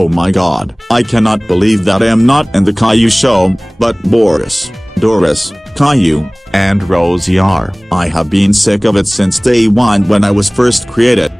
Oh my god, I cannot believe that I am not in the Caillou show, but Boris, Doris, Caillou, and Rosie are. I have been sick of it since day one when I was first created.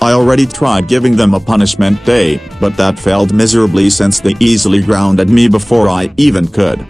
I already tried giving them a punishment day, but that failed miserably since they easily grounded me before I even could.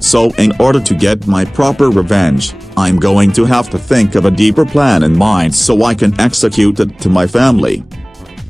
So in order to get my proper revenge, I'm going to have to think of a deeper plan in mind so I can execute it to my family.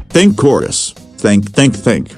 Think Coris, think think think.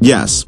Yes.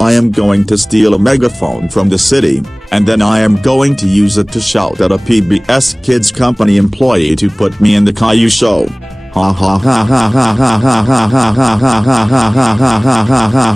I am going to steal a megaphone from the city, and then I am going to use it to shout at a PBS Kids company employee to put me in the Caillou show. Ha ha ha ha ha ha ha ha ha ha ha ha ha ha ha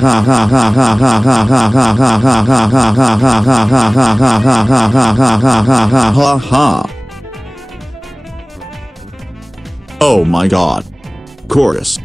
ha ha Oh my god. Chorus.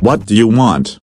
What do you want?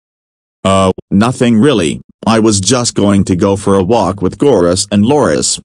Uh, nothing really, I was just going to go for a walk with Chorus and Loris.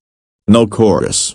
No Coris.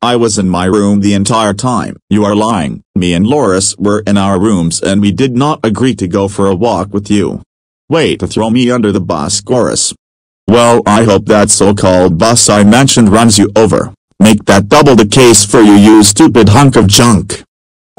I was in my room the entire time. You are lying. Me and Loris were in our rooms and we did not agree to go for a walk with you. Wait to throw me under the bus chorus. Well I hope that so-called bus I mentioned runs you over. Make that double the case for you you stupid hunk of junk.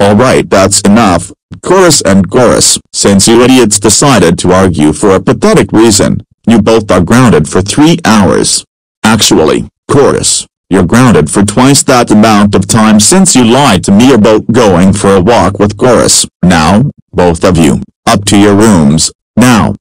Alright that's enough, chorus and chorus. Since you idiots decided to argue for a pathetic reason, you both are grounded for three hours. Actually, Coris. You're grounded for twice that amount of time since you lied to me about going for a walk with Chorus. Now, both of you, up to your rooms, now.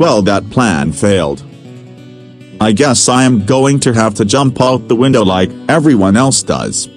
Well that plan failed. I guess I am going to have to jump out the window like everyone else does.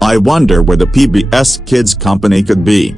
I wonder where the PBS Kids company could be.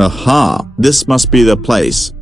Aha, this must be the place.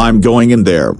I'm going in there.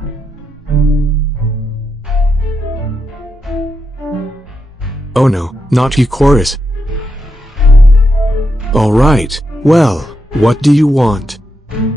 Oh no, not you Coris. Alright, well, what do you want?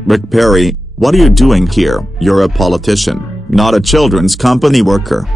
Rick Perry, what are you doing here? You're a politician, not a children's company worker.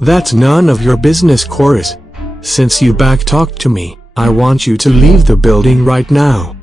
That's none of your business, Coris. Since you backtalked to me, I want you to leave the building right now.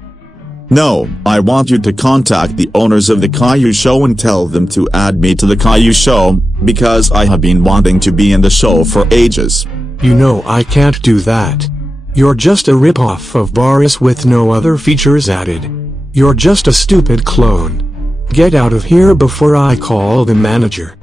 No, I want you to contact the owners of the Caillou Show and tell them to add me to the Caillou Show, because I have been wanting to be in the show for ages. You know I can't do that. You're just a ripoff of Boris with no other features added. You're just a stupid clone. Get out of here before I call the manager.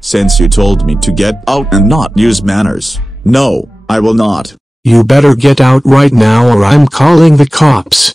Since you told me to get out and not use manners, no, I will not. You better get out right now or I'm calling the cops.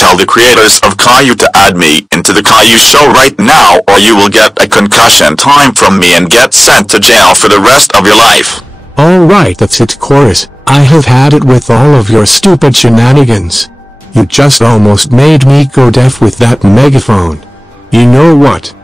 Tell the creators of Caillou to add me into the Caillou show right now or you will get a concussion time from me and get sent to jail for the rest of your life. Alright that's it Coris, I have had it with all of your stupid shenanigans. You just almost made me go deaf with that megaphone. You know what?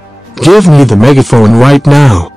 Give me the megaphone right now.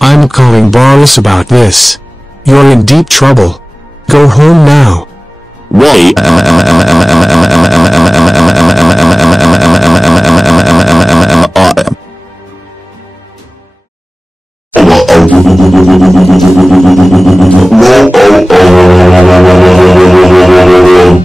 I'm calling Boris about this. You're in deep trouble. Go home now. Wait.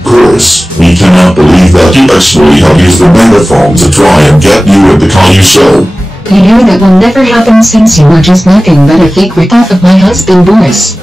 Coris, we cannot believe that you actually have used the megaphone to try and get you at the Caillou show. You know that will never happen since you were just nothing but a fake ripoff of my husband Boris.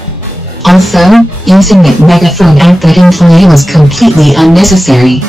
Also, using that megaphone at that employee was completely unnecessary.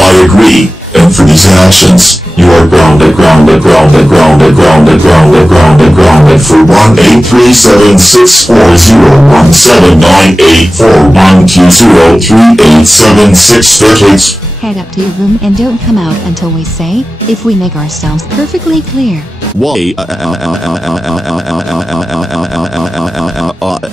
I agree, and for these actions, you are grounded, grounded, grounded, grounded, grounded, grounded, grounded, grounded for 1-837-640-179-841-203-876 decades. Head up to your room and don't come out until we say, if we make ourselves perfectly clear. Wait.